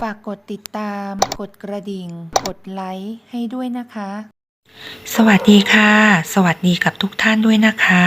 ฝากกดติดตาม กดกระดิ่ง กดไลค์ให้ด้วยนะคะ สวัสดีค่ะ สวัสดีกับทุกท่านด้วยนะคะ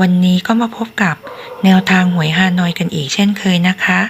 วันนี้ก็มาพบกับแนวทางหวยฮานอยกันอีกเช่นเคยนะคะ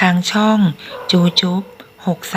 ทางช่องจูจุ๊บ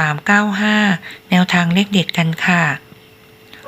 6395 แนวทางเลขเด็ดกันค่ะ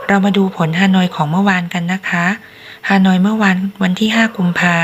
เรามาดูผลฮานอยของเมื่อวานกันนะคะฮานอยเมื่อวานวันที่ 5 กุมภา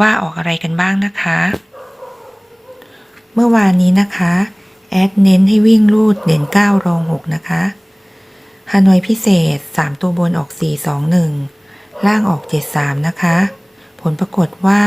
ว่าออกอะไรกันบ้างนะคะ เมื่อวานนี้นะคะแอดเน้นให้วิ่งรูดเด่น9รอง 6 นะคะฮานอยพิเศษ 3 ตัวบนออก 4 2 1 ล่างออก 7 3 นะคะ ผลปรากฏว่า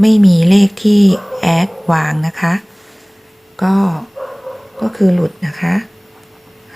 ไม่มีเลขที่แอดวางนะคะ ก็ก็คือหลุดนะคะ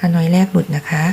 ฮานอยแรกหลุดนะคะ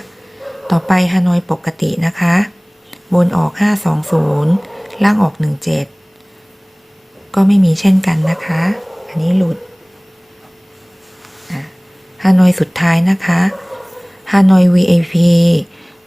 ต่อไปฮานอยปกตินะคะ บนออก 520 ล่างออก 17 ก็ไม่มีเช่นกันนะคะ อันนี้หลุดฮานอยสุดท้ายนะคะฮานอย VIP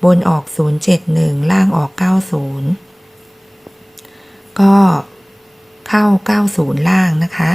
บนออก 071 ล่างออก 90 ก็เข้า 90 ล่างนะคะ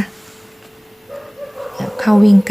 เข้าวิ่ง 9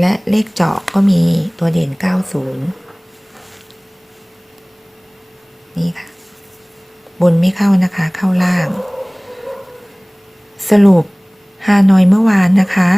และเลขเจาะก็มีตัวเด่น 90 นี่ค่ะ บนไม่เข้านะคะ เข้าล่าง สรุปฮานอยเมื่อวานนะคะ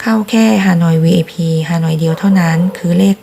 เข้าแค่ฮานอย VIP ฮานอยเดียวเท่านั้นคือเลข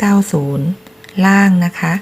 90 ล่างนะคะ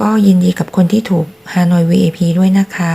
ก็ยินดีกับคนที่ถูกฮานอย VIP ด้วยนะคะ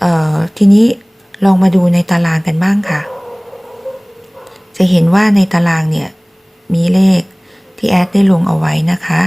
เอ่อทีนี้ลองมาดูในตารางกันบ้างค่ะ จะเห็นว่าในตารางเนี่ย มีเลขที่แอดได้ลงเอาไว้นะคะ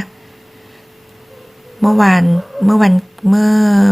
เมื่อวานเมื่อวันเมื่อ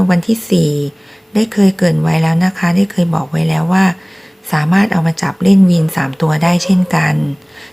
วันที่4 ได้เคยเกินไว้แล้วนะคะ ได้เคยบอกไว้แล้วว่า สามารถเอามาจับเล่นวิน3 ตัวได้เช่นกัน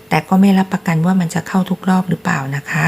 แต่ก็ไม่รับประกันว่ามันจะเข้าทุกรอบหรือเปล่านะคะ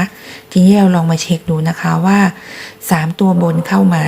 ทีนี้เราลองมาเช็คดูนะคะว่า 3 ตัวบนเข้าไหม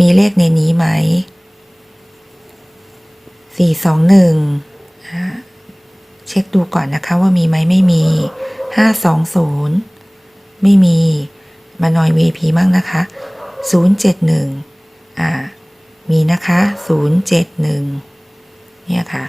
มีเลขในนี้ไหม4 2 1อ่าเช็คดูก่อนนะคะว่ามีไหมไม่มี520ไม่มี มาหน่อย VP มั่งนะคะ071 อ่ามีนะคะ 071 เนี่ยค่ะ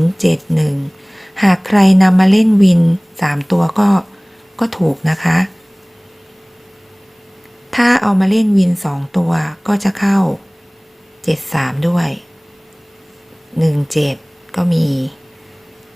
071 หากใครนำมาเล่นวิน 3 ตัวก็ก็ถูกนะคะ ถ้าเอามาเล่นวิน 2 ตัวก็จะเข้า 73 ด้วย 17 ก็มี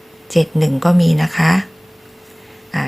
71 ก็มีนะคะอะ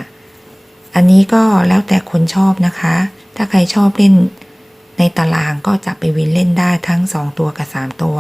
อันนี้ก็แล้วแต่คนชอบนะคะ ถ้าใครชอบเล่น ในตารางก็จับไปวินเล่นได้ทั้ง 2 ตัวกับ 3 ตัว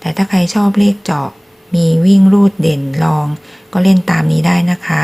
แต่ถ้าใครชอบเลขเจาะ มีวิ่งรูดเด่นลอง ก็เล่นตามนี้ได้นะคะ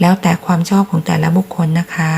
แล้วแต่ความชอบของแต่ละบุคคลนะคะ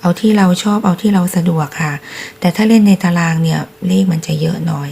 เอาที่เราชอบเอาที่เราสะดวกค่ะ แต่ถ้าเล่นในตารางเนี่ยเลขมันจะเยอะหน่อย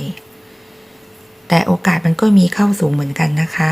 แต่โอกาสมันก็มีเข้าสูงเหมือนกันนะคะ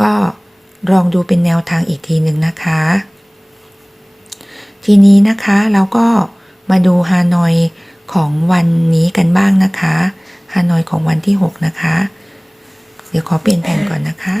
ก็ลองดูเป็นแนวทางอีกทีหนึ่งนะคะ ทีนี้นะคะเราก็ มาดูฮานอยของวันนี้กันบ้างนะคะฮานอยของวันที่ 6 นะคะ เดี๋ยวขอเปลี่ยนแผ่นก่อนนะคะ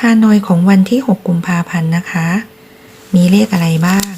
ฮานอยของวันที่ 6 กุมภาพันธ์นะคะ มีเลขอะไรบ้าง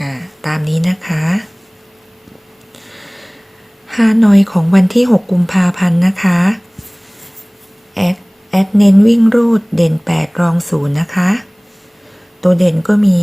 อามนี้นะคะฮานอยของวันที่ 6 กุมภาพันธ์นะคะแอดแอดเน้นวิ่งรูดเด่น 8 รอง 0 นะคะ ตัวเด่นก็มี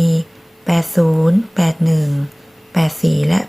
80 81 84 และ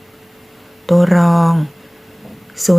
86 ตัวรอง 01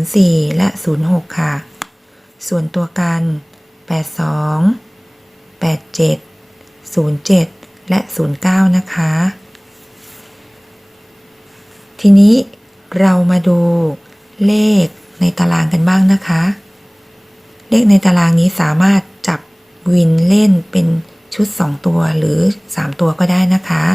02 04 และ 06 ค่ะ ส่วนตัวกัน 82 87 07 และ 09 นะคะ ทีนี้เรามาดูเลขในตารางกันบ้างนะคะ เลขในตารางนี้สามารถจับวินเล่นเป็นชุด 2 ตัวหรือ 3 ตัวก็ได้นะคะ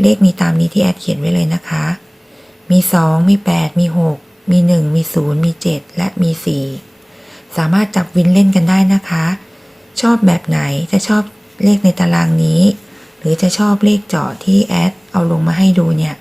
เลขมีตามนี้ที่แอดเขียนไว้เลยนะคะ มี 2 มี 8 มี 6 มี 1 มี 0 มี 7 และมี 4 สามารถจับวินเล่นกันได้นะคะ ชอบแบบไหนจะชอบ เลขในตารางนี้ หรือจะชอบเลขเจาะที่แอดเอาลงมาให้ดูเนี่ย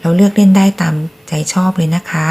เราเลือกเล่นได้ตามใจชอบเลยนะคะ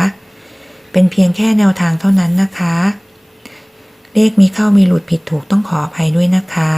เป็นเพียงแค่แนวทางเท่านั้นนะคะ เลขมีเข้ามีหลุดผิดถูกต้องขออภัยด้วยนะคะ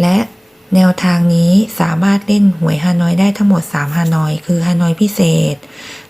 และแนวทางนี้สามารถเล่นหวยฮานอยได้ทั้งหมด 3 ฮานอย คือฮานอยพิเศษ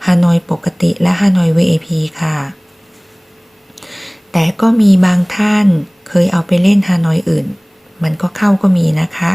ฮานอยปกติและฮานอย VIP ค่ะ แต่ก็มีบางท่านเคยเอาไปเล่นฮานอยอื่น มันก็เข้าก็มีนะคะ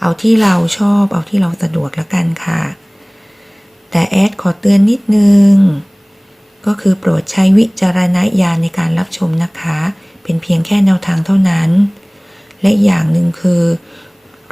เอาที่เราชอบเอาที่เราสะดวกแล้วกันค่ะ แต่แอดขอเตือนนิดนึง ก็คือโปรดใช้วิจารณญาณในการรับชมนะคะ เป็นเพียงแค่แนวทางเท่านั้น และอย่างหนึ่งคือ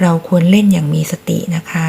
เราควรเล่นอย่างมีสตินะคะ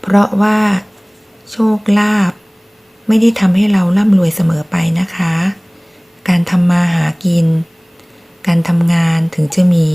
เพราะว่าโชคลาภไม่ได้ทำให้เราร่ำรวยเสมอไปนะคะ การทำมาหากิน การทำงานถึงจะมี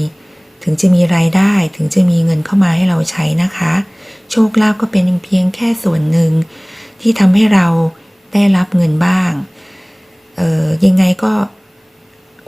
ถึงจะมีรายได้ถึงจะมีเงินเข้ามาให้เราใช้นะคะ โชคลาภก็เป็นเพียงแค่ส่วนหนึ่ง ที่ทำให้เราได้รับเงินบ้างเออยังไงก็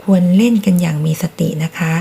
ควรเล่นกันอย่างมีสตินะคะ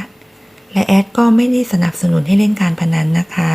และแอดก็ไม่ได้สนับสนุนให้เล่นการพนันนะคะ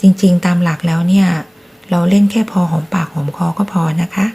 จริงๆตามหลักแล้วเนี่ย เราเล่นแค่พอหอมปากหอมคอก็พอนะคะ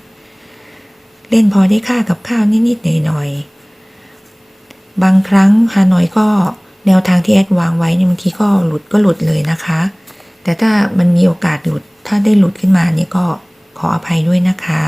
เล่นพอได้ค่ากับข้าวนิดๆหน่อยๆ บางครั้งฮานอยก็แนวทางที่แอดวางไว้เนี่ยบางทีก็หลุดก็หลุดเลยนะคะ แต่ถ้ามันมีโอกาสหลุดถ้าได้หลุดขึ้นมาเนี่ยก็ขออภัยด้วยนะคะ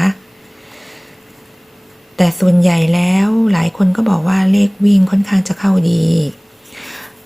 แต่ส่วนใหญ่แล้วหลายคนก็บอกว่าเลขวิ่งค่อนข้างจะเข้าดี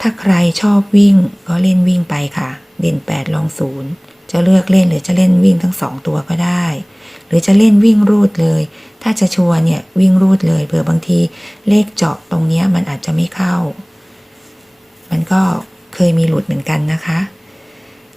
ถ้าใครชอบวิ่งก็เล่นวิ่งไปค่ะ เด่น 8 ลองศูนย์จะเลือกเล่นหรือจะเล่นวิ่งทั้งสองตัวก็ได้ หรือจะเล่นวิ่งรูดเลย ถ้าจะชัวร์เนี่ยวิ่งรูดเลยเผื่อบางทีเลขเจาะตรงเนี้ยมันอาจจะไม่เข้า มันก็เคยมีหลุดเหมือนกันนะคะ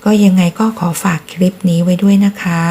ก็ยังไงก็ขอฝากคลิปนี้ไว้ด้วยนะคะ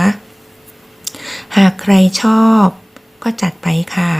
หากใครชอบก็จัดไปค่ะ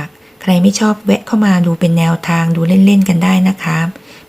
ใครไม่ชอบแวะเข้ามาดูเป็นแนวทางดูเล่นๆกันได้นะคะ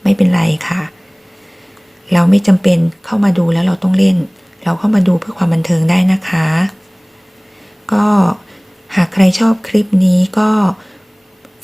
ไม่เป็นไรค่ะ เราไม่จำเป็นเข้ามาดูแล้วเราต้องเล่น เราเข้ามาดูเพื่อความบันเทิงได้นะคะ ก็ หากใครชอบคลิปนี้ก็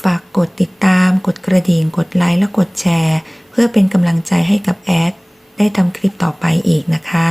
ฝากกดติดตาม กดกระดิ่ง กดไลค์และกดแชร์ เพื่อเป็นกำลังใจให้กับแอด ได้ทำคลิปต่อไปอีกนะคะ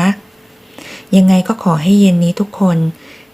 ยังไงก็ขอให้เย็นนี้ทุกคน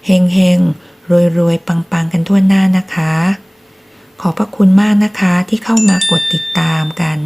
เฮงเฮงรวยรวยๆปังกันทั่วหน้านะคะ ขอบพระคุณมากนะคะที่เข้ามากดติดตามกัน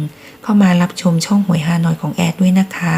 เข้ามารับชมช่องหวยฮานอยของแอดด้วยนะคะ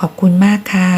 ขอบคุณมากค่ะ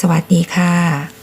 สวัสดีค่ะ